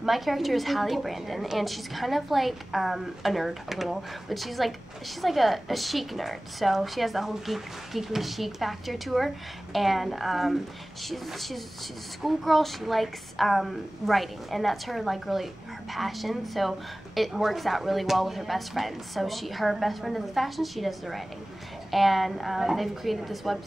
my character is Halley Brandon, and she's kind of like um, a nerd a little, but she's like she's like a, a chic nerd. So she has the whole geek geekly chic factor to her, and um, she's she's she's a schoolgirl. She likes um, writing, and that's her like really her passion. So it works out really well with her best friends. So she her best friend does the fashion, she does the writing, and um, they've created this web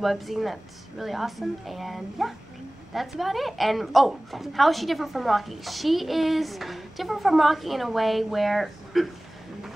webzine that's really awesome. And yeah that's about it. And oh, how is she different from Rocky? She is different from Rocky in a way where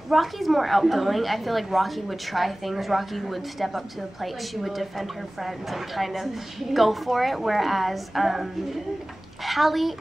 Rocky's more outgoing. I feel like Rocky would try things. Rocky would step up to the plate. She would defend her friends and kind of go for it. Whereas um, Halley,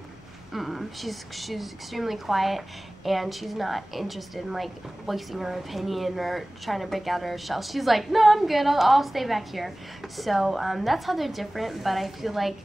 mm, she's she's extremely quiet and she's not interested in like voicing her opinion or trying to break out her shell. She's like, no, I'm good. I'll, I'll stay back here. So um, that's how they're different. But I feel like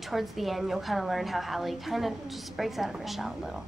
towards the end, you'll kind of learn how Halley kind of just breaks out of her shell a little.